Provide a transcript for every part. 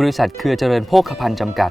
บริษัทเครือเจริญโภคภัณฑ์จำกัด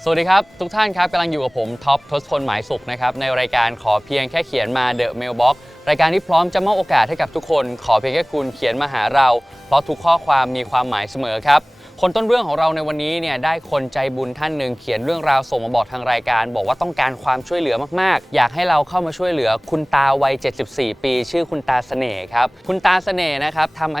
สวัสดีครับ ทุกท่านครับกำลังอยู่กับผมท็อปทศพลหมายสุขนะครับในรายการขอเพียงแค่เขียนมา The Mailbox รายการที่พร้อมจะมอบโอกาสให้กับทุกคน ขอเพียงแค่คุณเขียนมาหาเรา เพราะทุกข้อความมีความหมายเสมอครับ คนต้นเรื่องของเราในวันนี้เนี่ยได้คนใจบุญท่านหนึ่งเขียนเรื่องราวส่งมาบอกทางรายการ บอกว่าต้องการความช่วยเหลือมากๆ อยากให้เราเข้ามาช่วยเหลือคุณตาวัย 74 ปี ชื่อคุณตาเสน่ห์ครับคุณตาเสน่ห์นะครับทำอ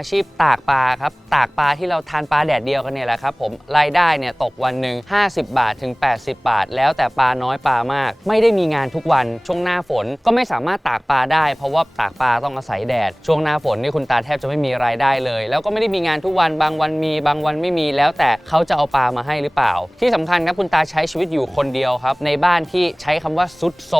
าชีพตากปลาครับตากปลาที่เราทานปลาแดดเดียวกันเนี่ยแหละครับผมรายได้เนี่ยตกวันหนึ่ง50 บาทถึง 80 บาท แล้วแต่ปลาน้อยปลามาก ไม่ได้มีงานทุกวันช่วงหน้าฝนก็ไม่สามารถตากปลาได้ เพราะว่าตากปลาต้องอาศัยแดดช่วงหน้าฝนนี่คุณตาแทบจะไม่มีรายได้เลย แล้วก็ไม่ได้มีงานทุกวันบางวันมีบางวันไม่มีแล้วแต่เขาจะเอาปลามาให้หรือเปล่า ที่สำคัญครับคุณตาใช้ชีวิตอยู่คนเดียวครับ ในบ้านที่ใช้คำว่าซุดโท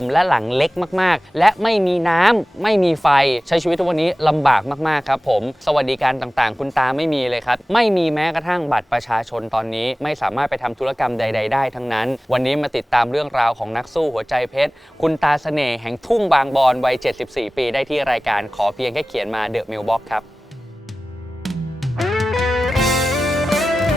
มและหลังเล็กมากๆ และไม่มีน้ำไม่มีไฟใช้ชีวิตทุกวันนี้ลำบากมากๆครับผมสวัสดิการต่างๆ คุณตาไม่มีเลยครับ ไม่มีแม้กระทั่งบัตรประชาชนตอนนี้ ไม่สามารถไปทำธุรกรรมใด ๆ ได้ทั้งนั้น วันนี้มาติดตามเรื่องราวของนักสู้หัวใจเพชรคุณตาเสน่ห์แห่งทุ่งบางบอนวัย 74 ปี ได้ที่รายการขอเพียงแค่เขียนมาเดอะมิลบ็อกครับ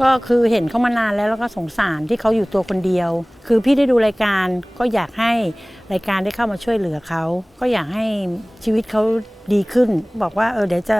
ก็คือเห็นเขามานานแล้วแล้วก็สงสารที่เขาอยู่ตัวคนเดียว คือพี่ได้ดูรายการก็อยากให้รายการได้เข้ามาช่วยเหลือเขา ก็อยากให้ชีวิตเขาดีขึ้น บอกว่าเออเดี๋ยวจะ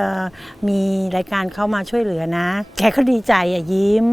มีรายการเข้ามาช่วยเหลือนะแกก็ดีใจอะยิ้ม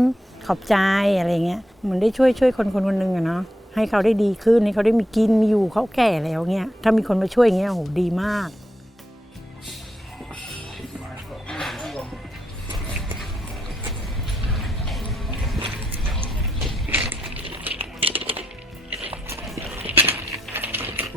ขอบใจอะไรเงี้ยเหมือนได้ช่วยช่วยคนคนคนหนึ่งอะเนาะให้เขาได้ดีขึ้นให้เขาได้มีกินมีอยู่เขาแก่แล้วเงี้ยถ้ามีคนมาช่วยเงี้ยโหดีมาก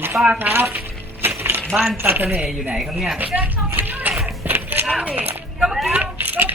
คุณป้าครับ บ้านตาเสน่ห์อยู่ไหนครับเนี่ย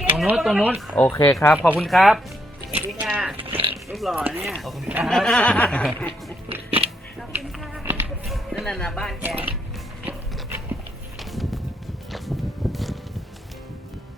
ตรงโน้นตรงโน้นโอเคครับ ขอบคุณครับ นี่ค่ะรูปหล่อเนี่ยขอบคุณครับนั่นน่ะนะบ้านแก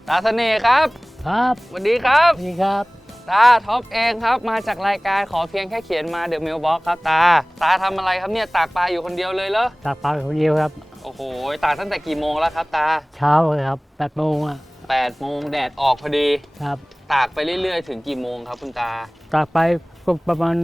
ตาเสน่ห์ครับ ครับสวัสดีครับ นี่ครับ ตาท็อปเองครับมาจากรายการขอเพียงแค่เขียนมาเดอะมิลบ็อกครับตา ตาทำอะไรครับเนี่ยตากปลาอยู่คนเดียวเลยเหรอตากปลาคนเดียวครับ โอ้โหตากตั้งแต่กี่โมงแล้วครับตา เช้าเลยครับแปดโมงอะ8โมงแดดออกพอดี ครับตากไปเรื่อยๆ ถึงกี่โมงครับคุณตา ตากไปก็ประมาณ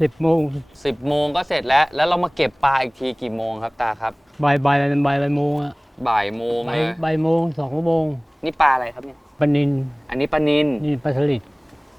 สิบโมง10โมงก็เสร็จแล้ว แล้วเรามาเก็บปลาอีกทีกี่โมงครับตาครับบ่ายบ่ายบ่ายบ่ายโมงอะบ่ายโมงบ่ายเลยบ่ายโมงสองโมงนี่ปลาอะไรครับเนี่ยปลานินอันนี้ปลานินนี่ปลาสลิด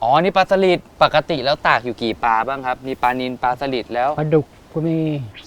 อ๋อ นี่ปลาสลิดปกติแล้วตากอยู่กี่ปลาบ้างครับ มีปลานินปลาสลิดแล้ว ปลาดุกก็มี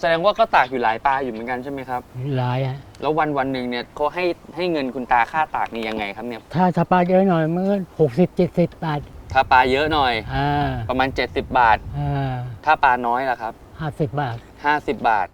แสดงว่าก็ตากอยู่หลายปลาอยู่เหมือนกันใช่ไหมครับ หลายอะแล้ววันวันๆหนึ่งเนี่ยเขาให้ให้เงินคุณตาค่าตากนี่ยังไงครับเนี่ย ถ้าถ้าปลาเยอะหน่อยมันก็หกสิบเจ็ดสิบบาทถ้าปลาเยอะหน่อย อ่าประมาณ 70 บาท อ่าถ้าปลาน้อยล่ะครับห้าสิบบาท50 บาท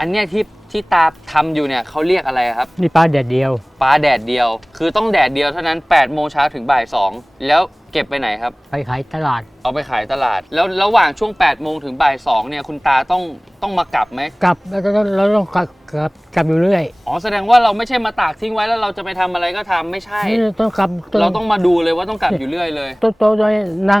อันเนี้ยที่ ที่ตาทำอยู่เนี่ยเขาเรียกอะไรครับ นี่ปลาแดดเดียว ปลาแดดเดียว คือต้องแดดเดียวเท่านั้น8โมงเช้าถึงบ่าย2แล้วเก็บไปไหนครับ ไปขายตลาดเอาไปขายตลาด แล้วระหว่างช่วง8โมงถึงบ่าย2เนี่ยคุณตาต้องต้องมากลับไหม กลับแล้วก็เราต้องกลับกลับกลับอยู่เรื่อยอ๋อแสดงว่าเราไม่ใช่มาตากทิ้งไว้แล้วเราจะไปทำอะไรก็ทำไม่ใช่ นี่ต้องกลับเราต้องมาดูเลยว่าต้องกลับอยู่เรื่อยเลยโต๊ะโต๊ะด้วยนั่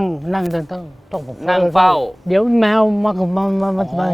งนั่งต้องต้องต้องผมนั่งเฝ้า เดี๋ยวแมวมามามามามา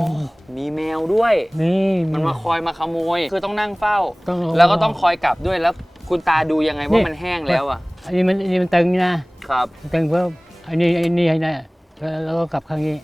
มีแมวด้วย นี่มันมาคอยมาขโมย คือต้องนั่งเฝ้า ต้องแล้วก็ต้องคอยกลับด้วยแล้ว คุณตาดูยังไงว่ามันแห้งแล้วอะ อันนี้มันอันนี้มันตึงนะครับ ตึงเพิ่มอันนี้อันนี้ให้ได้แล้วแล้วก็กลับข้างนี้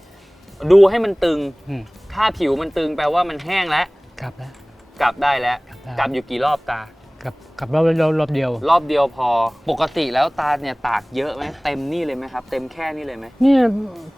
ดูให้มันตึง อืม ถ้าผิวมันตึงแปลว่ามันแห้งแล้ว กลับแล้วกลับได้แล้ว กลับได้กลับอยู่กี่รอบตากับกับรอบรอบรอบเดียว รอบเดียวพอ ปกติแล้วตาเนี่ยตากเยอะไหมเต็มนี่เลยไหมครับ เต็มแค่นี้เลยไหมนี่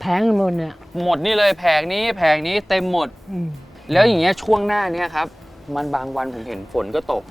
แพงหมดเนี่ย หมดนี่เลยแผงนี้แผงนี้เต็มหมดอืมแล้วอย่างเงี้ยช่วงหน้าเนี่ยครับ มันบางวันผมเห็นฝนก็ตก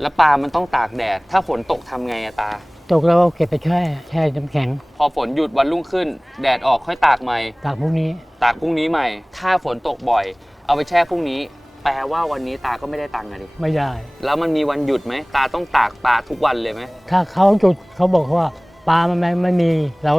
แล้วปลามันต้องตากแดด ถ้าฝนตกทำไงอะตา ตกแล้วก็เก็บไปแช่แช่น้ำแข็ง พอฝนหยุดวันรุ่งขึ้น แดดออกค่อยตากใหม่ ตากพวกนี้ ตากพรุ่งนี้ใหม่ ถ้าฝนตกบ่อย เอาไปแช่พรุ่งนี้ แปลว่าวันนี้ตาก็ไม่ได้ตังค์อะดิไม่ได้ แล้วมันมีวันหยุดไหมตาต้องตากปลาทุกวันเลยไหมถ้าเขาหยุดเขาบอกว่าปลามันไม่ไม่มีเรา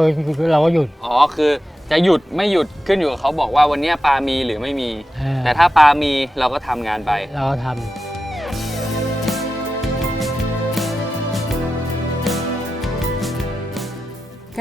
เราก็หยุด อ๋อคือจะหยุดไม่หยุดขึ้นอยู่กับเขาบอกว่าวันเนี้ยปลามีหรือไม่มี เออ แต่ถ้าปลามีเราก็ทำงานไป เราก็ทแ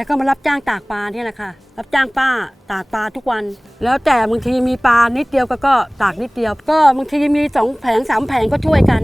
กก็มารับจ้างตากปลาเนี่ยแหละค่ะ รับจ้างป้าตากปลาทุกวัน แล้วแต่บางทีมีปลานิดเดียวก็ก็ตากนิดเดียว ก็บางทีมีสองแผงสามแผงก็ช่วยกัน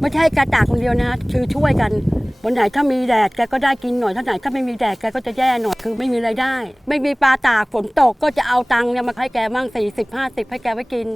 ไม่ใช่แกตากคนเดียวนะคือช่วยกันวันไหนถ้ามีแดดแกก็ได้กินหน่อยถ้าไหนถ้าไม่มีแดดแกก็จะแย่หน่อยคือไม่มีรายได้ ไม่มีปลาตากฝนตกก็จะเอาตังค์เนี่ยมาให้แกมั่งสี่สิบห้าสิบให้แกไว้กิน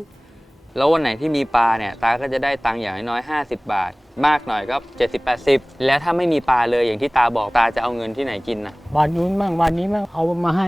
แล้ววันไหนที่มีปลาเนี่ยตาก็จะได้ตังค์อย่างน้อยๆ50 บาท มากหน่อยก็ 70 80 แล้วถ้าไม่มีปลาเลยอย่างที่ตาบอกตาจะเอาเงินที่ไหนกินนะำวันนู้นบ้างวันนี้บ้างเอามาให้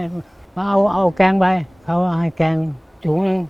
มาเอาเอาแกงไปเขาให้แกงถุงหนึ่ง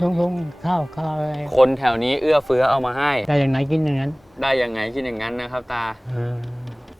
ถุงถุงข้าวข้าวอะไรคนแถวนี้เอื้อเฟื้อเอามาให้ ได้อย่างไหนกินอย่างนั้นได้ยังไงคิดอย่างนั้นนะครับตาเออ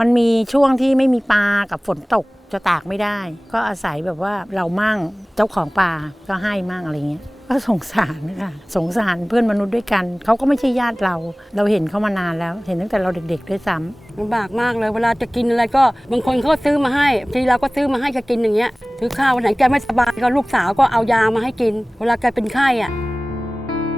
มันมีช่วงที่ไม่มีปลากับฝนตกจะตากไม่ได้ ก็อาศัยแบบว่าเรามั่งเจ้าของปลาก็ให้มั่งอะไรเงี้ย ก็สงสารนะคะสงสารเพื่อนมนุษย์ด้วยกันเขาก็ไม่ใช่ญาติเรา เราเห็นเขามานานแล้ว เห็นตั้งแต่เราเด็กๆด้วยซ้ำลำบากมากเลยเวลาจะกินอะไรก็บางคนเขาก็ซื้อมาให้ทีเราก็ซื้อมาให้แกกินอย่างเงี้ยซื้อข้าววันไหนแกไม่สบายก็ลูกสาวก็เอายามาให้กิน เวลาแกเป็นไข้อะ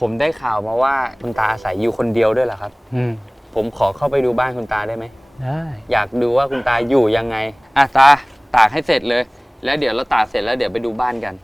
ผมได้ข่าวมาว่าคุณตาอาศัยอยู่คนเดียวด้วยเหรอครับ อืมผมขอเข้าไปดูบ้านคุณตาได้ไหมได้ อยากดูว่าคุณตาอยู่ยังไงอะตา ตากให้เสร็จเลย แล้วเดี๋ยวเราตากเสร็จแล้วเดี๋ยวไปดูบ้านกัน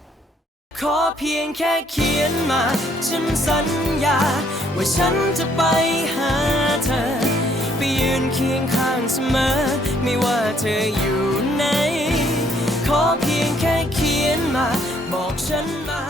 ขอเพียงแค่เขียนมาฉันสัญญา ว่าฉันจะไปหาเธอ ไปยืนเคียงข้างเสมอ ไม่ว่าเธออยู่ไหนขอเพียงแค่เขียนมา บอกฉันมา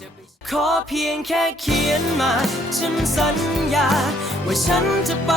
จะไปขอเพียงแค่เขียนมาฉันสัญญา ว่าฉันจะไป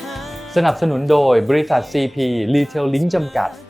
หา สนับสนุนโดยบริษัท CP Retail Link จำกัดไม่ว่าเ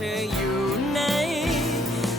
ธออยู่ไหน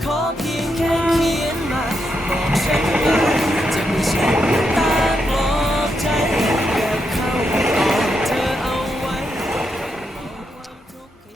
ขอเพียงแค่เขียนมา บอกฉันมาจะม่ใช่ตาปลอบใจอยากเข้าไปกอเธอเอาไว้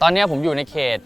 ตอนเนี้ยผมอยู่ในเขต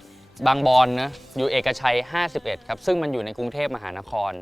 บางบอนนะอยู่เอกชัย 51 ครับ ซึ่งมันอยู่ในกรุงเทพมหานคร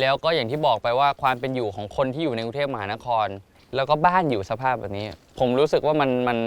แล้วก็อย่างที่บอกไปว่าความเป็นอยู่ของคนที่อยู่ในกรุงเทพมหานคร แล้วก็บ้านอยู่สภาพแบบนี้ ผมรู้สึกว่ามันมัน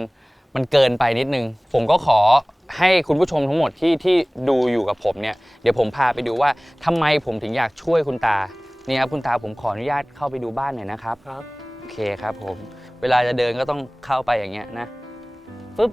มันเกินไปนิดนึง ผมก็ขอให้คุณผู้ชมทั้งหมดที่ที่ดูอยู่กับผมเนี่ยเดี๋ยวผมพาไปดูว่าทำไมผมถึงอยากช่วยคุณตาเนี่ยครับคุณตาผมขออนุญาตเข้าไปดูบ้านหน่อยนะครับ ครับ โอเคครับผม เวลาจะเดินก็ต้องเข้าไปอย่างเงี้ยนะปึ๊บ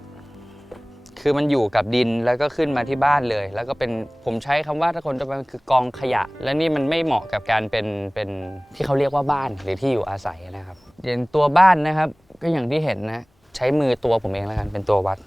คือมันอยู่กับดินแล้วก็ขึ้นมาที่บ้านเลย แล้วก็เป็นผมใช้คำว่าถ้าคนจะไปคือกองขยะ และนี่มันไม่เหมาะกับการเป็นเป็นที่เขาเรียกว่าบ้านหรือที่อยู่อาศัยนะครับอย่างตัวบ้านนะครับ ก็อย่างที่เห็นนะ ใช้มือตัวผมเองแล้วกันเป็นตัววัด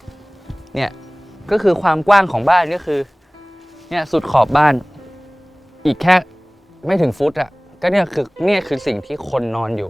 เนี่ยก็คือความกว้างของบ้านก็คือ เนี่ยสุดขอบบ้าน อีกแค่ไม่ถึงฟุตอะก็เนี่ยคือเนี่ยคือสิ่งที่คนนอนอยู่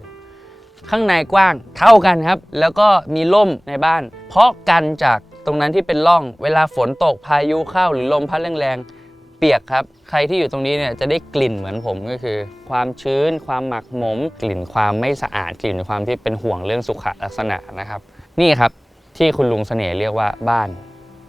ข้างในกว้างเท่ากันครับ แล้วก็มีร่มในบ้าน เพราะกันจากตรงนั้นที่เป็นร่อง เวลาฝนตกพายุเข้าหรือลมพัดแรงๆเปียกครับ ใครที่อยู่ตรงนี้เนี่ยจะได้กลิ่นเหมือนผมก็คือ ความชื้น ความหมักหมม กลิ่นความไม่สะอาดกลิ่นความที่เป็นห่วงเรื่องสุขลักษณะนะครับ นี่ครับที่คุณลุงเสน่ห์เรียกว่าบ้าน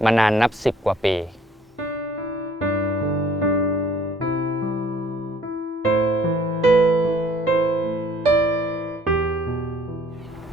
มานานนับสิบกว่าปี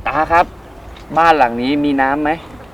ตาครับ บ้านหลังนี้มีน้ำไหม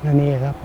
อันนี้ครับ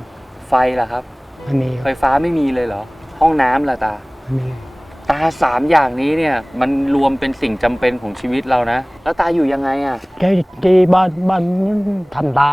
ไฟล่ะครับ อันนี้คไฟรับฟ้าไม่มีเลยเหรอ ห้องน้ำล่ะตา อันนี้ตาสามอย่างนี้เนี่ย มันรวมเป็นสิ่งจำเป็นของชีวิตเรานะ แล้วตาอยู่ยังไงอะที่ที่บ้านบ้านทำตา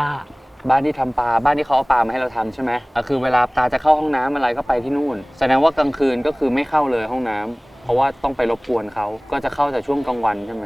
บ้านที่ทำปลาบ้านที่เขาเอาปลามาให้เราทำใช่ไหมอะคือเวลาตาจะเข้าห้องน้ำอะไรก็ไปที่นู่น แสดงว่ากลางคืนก็คือไม่เข้าเลยห้องน้ำเพราะว่าต้องไปรบกวนเขาก็จะเข้าแต่ช่วงกลางวันใช่ไหม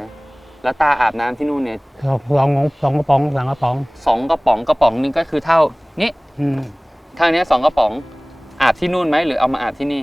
แล้วตาอาบน้ำที่นู่นเนี่ยสองสองสองกระป๋องสามกระป๋อง สองกระป๋องกระป๋องหนึงก็คือเท่านี้อืมเท่านี้สองกระป๋องอาบที่นู่นไหมหรือเอามาอาบที่นี่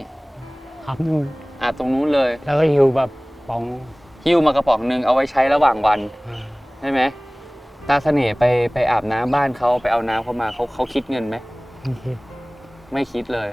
อาบนู่นอาบตรงนู้นเลย แล้วก็หิวแบบป๋องหิ้วมากระป๋องหนึ่งเอาไว้ใช้ระหว่างวันใช่ไหม ตาเสน่ห์ไปไปอาบน้ำบ้านเขาไปเอาน้ำเขามาเขาเขาคิดเงินไหมไม่คิดไม่คิดเลย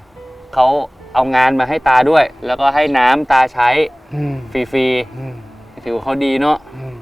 เขาเอางานมาให้ตาด้วย แล้วก็ให้น้ำตาใช้อืมฟรีอืมๆถือว่าเขาดีเนาะอืม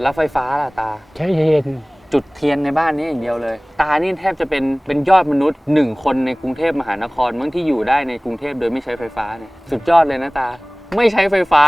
แล้วไฟฟ้าล่ะตา ใช้เย็นจุดเทียนในบ้านนี้อย่างเดียวเลย ตานี่แทบจะเป็นเป็นยอดมนุษย์หนึ่งคนในกรุงเทพมหานครมั้งที่อยู่ได้ในกรุงเทพโดยไม่ใช้ไฟฟ้าเนี่ยสุดยอดเลยนะตา ไม่ใช้ไฟฟ้า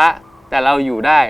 แต่เราอยู่ได้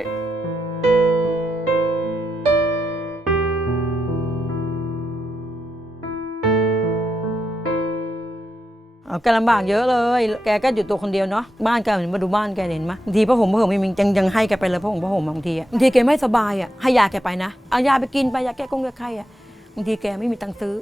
แกลำบากเยอะเลย แกก็อยู่ตัวคนเดียวเนาะ บ้านแกเหมือนมาดูบ้านแกเห็นไหมบางทีผ้าห่มผ้าห่มยังยังยังให้แกไปเลยผ้าห่มผ้าห่มบางทีอะบางทีแกไม่สบายอะให้ยาแกไปนะ เอายาไปกินไปยาแก้กงแก้ไข้อะบางทีแกไม่มีตังค์ซื้อ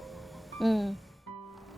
อืม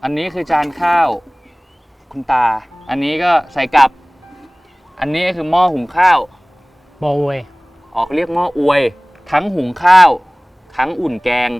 อันนี้คือจานข้าวคุณตา อันนี้ก็ใส่กลับ อันนี้คือหม้อหุงข้าวๆบอเวยออกเรียกหม้ออวย ทั้งหุงข้าว ทั้งอุ่นแกง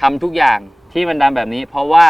ทำทุกอย่างที่มันดำแบบนี้ เพราะว่า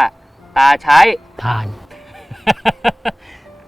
ตาใช้ ทาน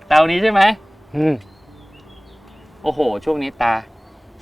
เตานี้ใช่ไหมอืมโอ้โห ช่วงนี้ตา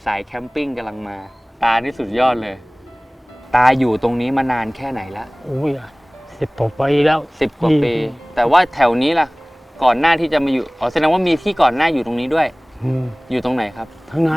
สายแคมปิ้งกำลังมา ตานี่สุดยอดเลย ตาอยู่ตรงนี้มานานแค่ไหนละอุ้ยสิบกว่าปีแล้ว สิบกว่าอืมปีแต่ว่าแถวนี้ล่ะ ก่อนหน้าที่จะมาอยู่อ๋อแสดงว่ามีที่ก่อนหน้าอยู่ตรงนี้ด้วย อืมอยู่ตรงไหนครับ ข้างใน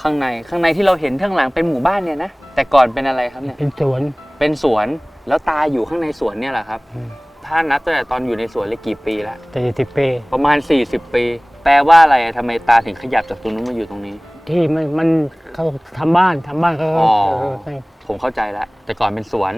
ข้างในข้างในที่เราเห็นข้างหลังเป็นหมู่บ้านเนี่ยนะแต่ก่อนเป็นอะไรครับเนี่ย เป็นสวนเป็นสวนแล้วตาอยู่ข้างในสวนเนี่ยแหละครับ อืม ถ้านับตั้งแต่ตอนอยู่ในสวนเลยกี่ปีละแต่สิบปีประมาณ 40 ปี แปลว่าอะไรอะทำไมตาถึงขยับจากตรงนู้นมาอยู่ตรงนี้ ที่มันมันเขาทำบ้านทำบ้านเขาก็อ๋อ เออให้ผมเข้าใจแล้วแต่ก่อนเป็นสวน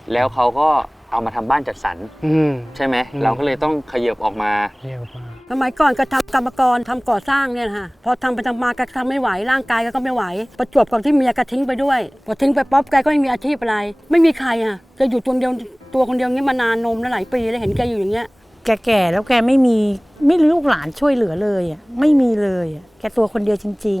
แล้วเขาก็เอามาทำบ้านจัดสรรอืม ใช่ไหมอืม เราก็เลยต้องขยับออกมา เรียกว่าสมัยก่อนก็ทำกรรมกรทำก่อสร้างเนี่ยนะฮะพอทำไปทำมาก็ทำไม่ไหวร่างกายก็ไม่ไหว ประจวบกับที่เมียก็ทิ้งไปด้วยพอทิ้งไปป๊อปแกก็ไม่มีอาชีพอะไร ไม่มีใครอะแกอยู่ตัวเดียว ตัวคนเดียวอย่างนี้มานานนมแล้วหลายปีแล้วเห็นแกอยู่อย่างเงี้ย แกแก่แล้วแกไม่มีไม่มีลูกหลานช่วยเหลือเลยอะไม่มีเลยอะแกตัวคนเดียวจริง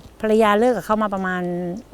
ๆ ภรรยาเลิกกับเขามาประมาณ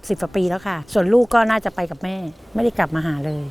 สิบกว่าปีแล้วค่ะ ส่วนลูกก็น่าจะไปกับแม่ ไม่ได้กลับมาหาเลย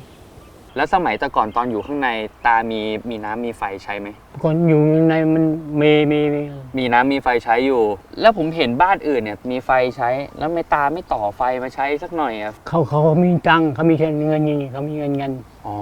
แล้วสมัยแต่ก่อนตอนอยู่ข้างในตามีมีน้ำมีไฟใช้ไหม คนอยู่ในมันมีมีมีมีน้ำมีไฟใช้อยู่ แล้วผมเห็นบ้านอื่นเนี่ยมีไฟใช้ แล้วไม่ตาไม่ต่อไฟมาใช้สักหน่อยอะเขาเขามีตังค์เขามีเงินนี่เขามีเงินเงิน อ๋อ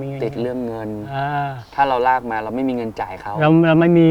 มีเงินติดเรื่องเงิน อ่าถ้าเราลากมาเราไม่มีเงินจ่ายเขาเราเราไม่มี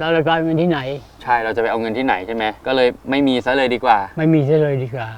เราจะไปเป็นที่ไหน ใช่เราจะไปเอาเงินที่ไหนใช่ไหมก็เลยไม่มีซะเลยดีกว่า ไม่มีซะเลยดีกว่า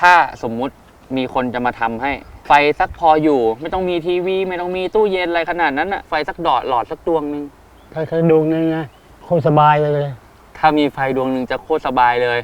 ถ้าสมมุติมีคนจะมาทำให้ ไฟสักพออยู่ ไม่ต้องมีทีวี ไม่ต้องมีตู้เย็นอะไรขนาดนั้นอะไฟสักดอดหลอดสักดวงหนึ่งถ้าถ้าดวงนึงนะโคตรสบายเลย ถ้ามีไฟดวงหนึ่งจะโคตรสบายเลย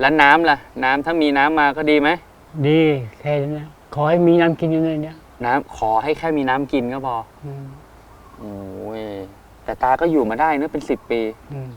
แล้วน้ำล่ะ น้ำถ้ามีน้ำมาก็ดีไหมดีแค่นี้นะขอให้มีน้ำกินอยู่ในเนี้ย น้ำขอให้แค่มีน้ำกินก็พออืมโอ้ยแต่ตาก็อยู่มาได้เนอะเป็นสิบปี อืม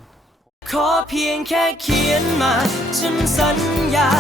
ขอเพียงแค่เขียนมา ฉันสัญญา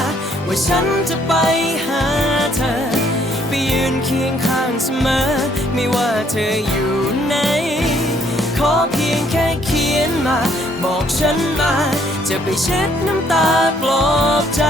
ว่าฉันจะไปหาเธอ ไปยืนเคียงข้างเสมอ ไม่ว่าเธออยู่ไหน ขอเพียงแค่เขียนมา บอกฉันมา จะไปเช็ดน้ำตาปลอบใจ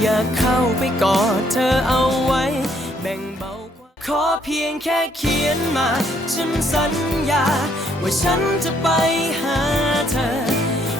อยากเข้าไปกอดเธอเอาไว้ แบ่งเบาความ ขอเพียงแค่เขียนมา ฉันสัญญา ว่าฉันจะไปหาเธอ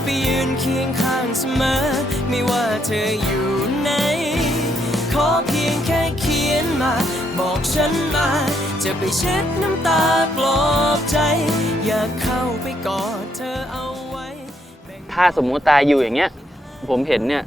ไปยืนเคียงข้างเสมอ ไม่ว่าเธออยู่ไหน ขอเพียงแค่เขียนมา บอกฉันมา จะไปเช็ดน้ำตาปลอบใจ อยากเข้าไปกอดเธอเอาไว้ ถ้าสมมุติตาอยู่อย่างเงี้ย ผมเห็นเนี่ย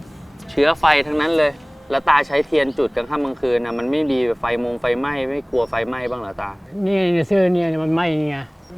เชื้อไฟทั้งนั้นเลย แล้วตาใช้เทียนจุดกลางค่ำกลางคืนนะมันไม่ดีแบบไฟมงไฟไหม้ไม่กลัวไฟไหม้บ้างเหรอตา นี่เสื้อเนี่ยมันไหม้ไง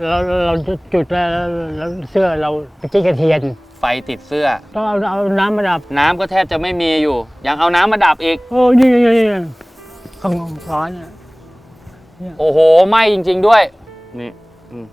เราเราจุดแล้วแล้วเสื้อเราไปจี้กระเทียนไฟติดเสื้อ ต้องเอาเอาน้ำมาดับ น้ำก็แทบจะไม่มีอยู่ ยังเอาน้ำมาดับอีก โอ้นี่นี่นี่ข้างร้อนอะโอ้โหไหม้จริง ๆด้วย นี่อืม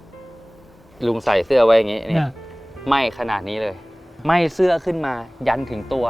ลุงใส่เสื้อไว้อย่างงี้นี่เนี่ยไหม้ขนาดนี้เลยไหม้เสื้อขึ้นมายันถึงตัว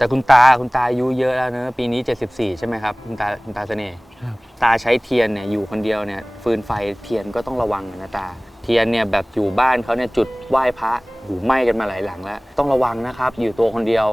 แต่คุณตาคุณตาอายุเยอะแล้วเนอะปีนี้ 74 ใช่ไหมครับคุณตาคุณตาเสน่ห์ครับ ตาใช้เทียนเนี่ยอยู่คนเดียวเนี่ยฟืนไฟเทียนก็ต้องระวังนะตา เทียนเนี่ยแบบอยู่บ้านเขาเนี่ยจุดไหว้พระหูไหม้กันมาหลายหลังแล้ว ต้องระวังนะครับอยู่ตัวคนเดียว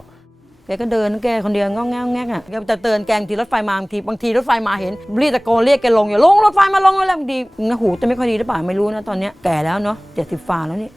แกก็เดินแกคนเดียวงอแงงแงกอะแกจะเตือนแกบางทีรถไฟมาบางทีบางทีรถไฟมาเห็นรีบตะโกนเรียกแกลงอย่าลงรถไฟมาลงแล้วบางทีนะหูจะไม่ค่อยดีหรือเปล่าไม่รู้นะตอนเนี้ยแก่แล้วเนาะเจ็ดสิบฝ่าแล้วนี่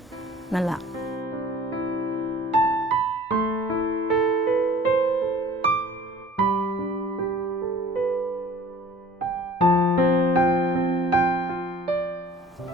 นั่นแหละ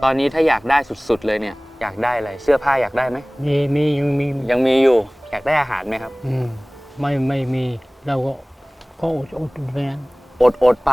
ตอนนี้ถ้าอยากได้สุดๆเลยเนี่ย อยากได้อะไรเสื้อผ้าอยากได้ไหมมีมียังมียังมีอยู่อยากได้อาหารไหมครับ อืมไม่ไม่มีเราก็ก็อดอดอยู่แบบนั้นอดอดไป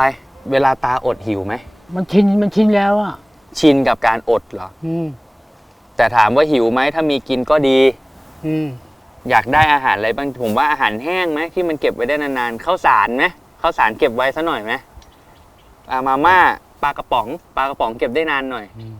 เวลาตาอดหิวไหมมันชินมันชินแล้วอะ ชินกับการอดเหรออืมแต่ถามว่าหิวไหมถ้ามีกินก็ดี อืมอยากได้อาหารอะไรบ้างผมว่าอาหารแห้งไหมที่มันเก็บไว้ได้นานๆข้าวสารไหมข้าวสารเก็บไว้ซะหน่อยไหมอ่ามาม่า ปลากระป๋อง ปลากระป๋องเก็บได้นานหน่อยอืม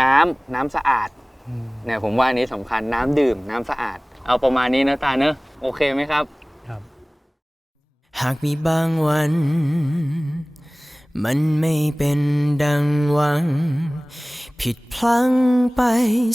น้ำน้ำสะอาดอืมเนี่ยผมว่าอันนี้สำคัญน้ำดื่มน้ำสะอาด เอาประมาณนี้นะตาเนอะโอเคไหมครับ ครับ หากมีบางวัน มันไม่เป็นดังหวัง ผิดพลั้งไป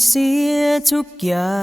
เสียทุกอย่า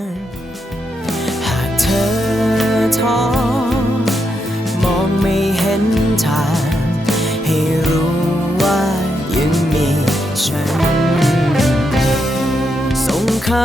ง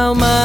าวมา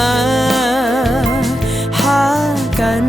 หากัน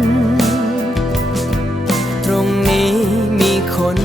ตรงนี้มีคน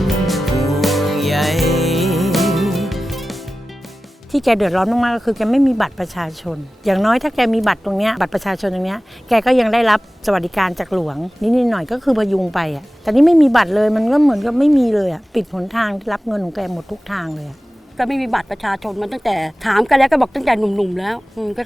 ห่วงใยที่แกเดือดร้อนมากๆก็คือแกไม่มีบัตรประชาชน อย่างน้อยถ้าแกมีบัตรตรงเนี้ยบัตรประชาชนตรงเนี้ยแกก็ยังได้รับสวัสดิการจากหลวงนิดๆหน่อยๆก็คือพยุงไปอะแต่นี่ไม่มีบัตรเลยมันก็เหมือนกับไม่มีเลยอะปิดหนทางรับเงินของแกหมดทุกทางเลยอะ ก็ไม่มีบัตรประชาชนมันตั้งแต่ ถามกันแล้วก็บอกตั้งแต่หนุ่มๆแล้ว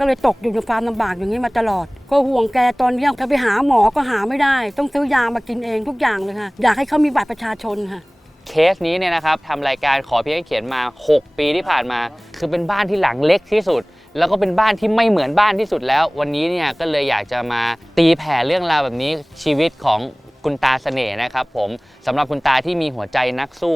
ก็เลยตกอยู่ในความลำบากอย่างนี้มาตลอด ก็ห่วงแกตอนเนี้ยถ้าไปหาหมอก็หาไม่ได้ ต้องซื้อยามากินเองทุกอย่างเลยค่ะอยากให้เขามีบัตรประชาชนค่ะเคสนี้เนี่ยนะครับทำรายการขอเพียงให้เขียนมา 6 ปีที่ผ่านมา คือเป็นบ้านที่หลังเล็กที่สุด แล้วก็เป็นบ้านที่ไม่เหมือนบ้านที่สุดแล้ว วันนี้เนี่ยก็เลยอยากจะมาตีแผ่เรื่องราวแบบนี้ชีวิตของ คุณตาเสน่ห์นะครับผมสำหรับคุณตาที่มีหัวใจนักสู้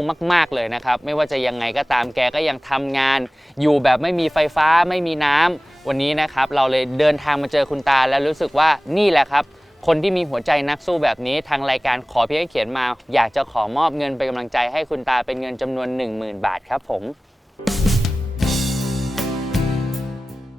มาก ๆ เลยนะครับไม่ว่าจะยังไงก็ตามแกก็ยังทำงาน อยู่แบบไม่มีไฟฟ้าไม่มีน้ำวันนี้นะครับเราเลยเดินทางมาเจอคุณตาแล้วรู้สึกว่านี่แหละครับคนที่มีหัวใจนักสู้แบบนี้ทางรายการขอเพียงให้เขียนมา อยากจะขอมอบเงินเป็นกำลังใจให้คุณตาเป็นเงินจำนวน 10,000 บาทครับผม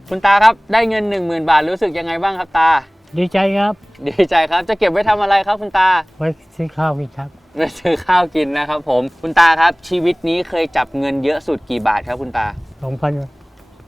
คุณตาครับได้เงิน 10,000 บาทรู้สึกยังไงบ้างครับตา ดีใจครับ ดีใจครับ จะเก็บไว้ทำอะไรครับคุณตา ไว้ซื้อข้าวกินครับไว้ซื้อข้าวกินนะครับผม คุณตาครับ ชีวิตนี้เคยจับเงินเยอะสุดกี่บาทครับคุณตา สองพัน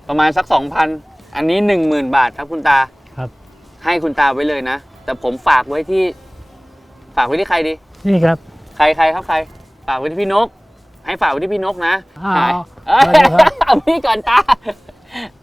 ประมาณสัก 2,000 อันนี้ 10,000 บาทครับคุณตา ครับ ให้คุณตาไว้เลยนะ แต่ผมฝากไว้ที่ ฝากไว้ที่ใครดี นี่ครับ ใครใครครับใคร ฝากไว้ที่พี่นก ให้ฝากไว้ที่พี่นกนะอ้าวหายเอ้ยเอาเลยครับเอาพี่ก่อนตา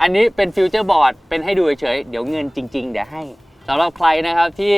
อันนี้เป็นฟิวเจอร์บอร์ด เป็นให้ดูเฉยๆเดี๋ยวเงินจริง ๆ เดี๋ยวให้ สำหรับใครนะครับที่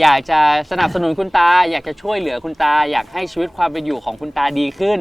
อยากจะสนับสนุนคุณตา อยากจะช่วยเหลือคุณตา อยากให้ชีวิตความเป็นอยู่ของคุณตาดีขึ้น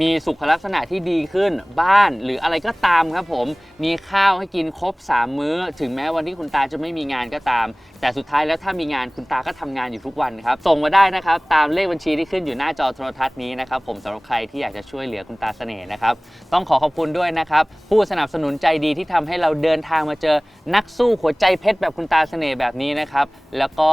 มีสุขลักษณะที่ดีขึ้น บ้านหรืออะไรก็ตามครับผมมีข้าวให้กินครบ 3 มื้อ ถึงแม้วันที่คุณตาจะไม่มีงานก็ตามแต่สุดท้ายแล้วถ้ามีงานคุณตาก็ทำงานอยู่ทุกวันครับ ส่งมาได้นะครับตามเลขบัญชีที่ขึ้นอยู่หน้าจอโทรทัศน์นี้นะครับผมสำหรับใครที่อยากจะช่วยเหลือคุณตาเสน่ห์นะครับต้องขอขอบคุณด้วยนะครับผู้สนับสนุนใจดีที่ทำให้เราเดินทางมาเจอนักสู้หัวใจเพชรแบบคุณตาเสน่ห์แบบนี้นะครับแล้วก็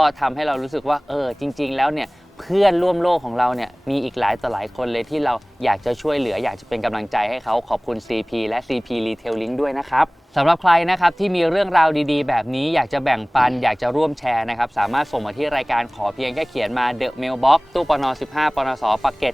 ทำให้เรารู้สึกว่าเออจริง ๆ แล้วเนี่ย เพื่อนร่วมโลกของเราเนี่ยมีอีกหลายต่อหลายคนเลยที่เราอยากจะช่วยเหลือ อยากจะเป็นกำลังใจให้เขาขอบคุณ CP และ CP Retailing ด้วยนะครับสำหรับใครนะครับที่มีเรื่องราวดีๆ แบบนี้อยากจะแบ่งปัน อยากจะร่วมแชร์นะครับ สามารถส่งมาที่รายการขอเพียงแค่เขียนมา The Mailbox ตู้ปน15ปนสปักเกต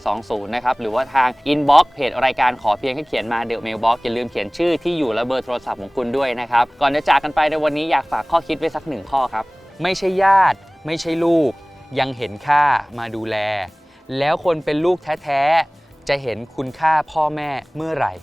11120 นะครับ หรือว่าทาง Inbox เพจรายการขอเพียงแค่เขียนมา The Mailbox อย่าลืมเขียนชื่อที่อยู่และเบอร์โทรศัพท์ของคุณด้วยนะครับก่อนจะจากกันไปในวันนี้อยากฝากข้อคิดไว้สักหนึ่งข้อครับไม่ใช่ญาติ ไม่ใช่ลูก ยังเห็นค่ามาดูแล แล้วคนเป็นลูกแท้ๆ จะเห็นคุณค่าพ่อแม่เมื่อไหร่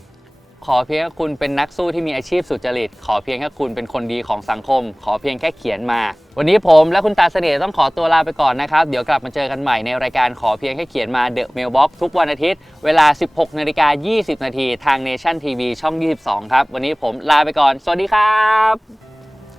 ขอเพียงแค่คุณเป็นนักสู้ที่มีอาชีพสุจริต ขอเพียงแค่คุณเป็นคนดีของสังคม ขอเพียงแค่เขียนมา วันนี้ผมและคุณตาเสน่ห์ต้องขอตัวลาไปก่อนนะครับ เดี๋ยวกลับมาเจอกันใหม่ในรายการขอเพียงแค่เขียนมา The Mailbox ทุกวันอาทิตย์ เวลา 16นาฬิกา20นาทีทาง Nation TV ช่อง 22 ครับ วันนี้ผมลาไปก่อน สวัสดีครับ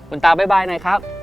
คุณตาบ๊ายบายหน่อยครับ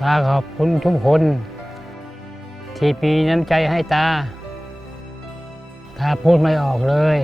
ตาขอบคุณทุกคน ที่มีน้ำใจให้ตาถ้าพูดไม่ออกเลย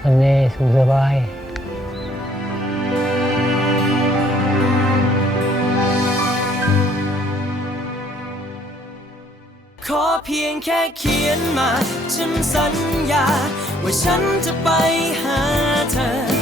วันนี้สุขสบายขอเพียงแค่เขียนมา ฉันสัญญา ว่าฉันจะไปหาเธอ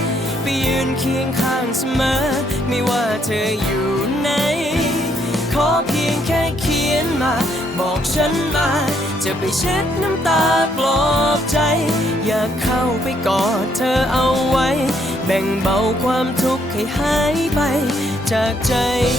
ไปยืนเคียงข้างเสมอ ไม่ว่าเธออยู่ไหน ขอเพียงแค่เขียนมา บอกฉันมา จะไปเช็ดน้ำตาปลอบใจ อยากเข้าไปกอดเธอเอาไว้ แบ่งเบาความทุกข์ให้หายไป จากใจ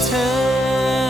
เธอ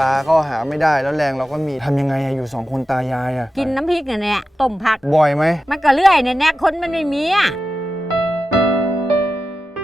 ปลาก็หาไม่ได้แล้วแรงเราก็มีทำยังไงอะอยู่สองคนตายายอะกินน้ำพริกเนี่ยแหละต้มผัก บ่อยไหม มันก็เลื่อยเนี่ยแน่คนมันไม่มีอะ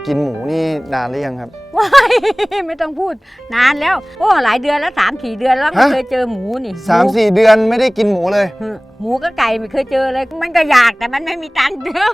กินหมูนี่นานหรือยังครับ ว้าย ไม่ต้องพูด นานแล้ว โอ้หลายเดือนแล้วสามสี่เดือนแล้วไม่ฮะ เคยเจอหมูนี่สามหสี่เดือนไม่ได้กินหมูเลย หมูหมูก็ไก่ไม่เคยเจอเลย มันก็อยากแต่มันไม่มีตังค์เด้อ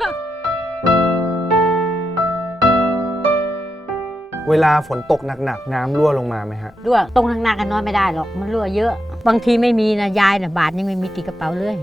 เวลาฝนตกหนักๆ น้ำรั่วลงมาไหมฮะด้วยตรงทางหน้ากันนอนไม่ได้หรอกมันรั่วเยอะ บางทีไม่มีนะยายนะบาทยังไม่มีติดกระเป๋าเลย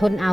ทนเอา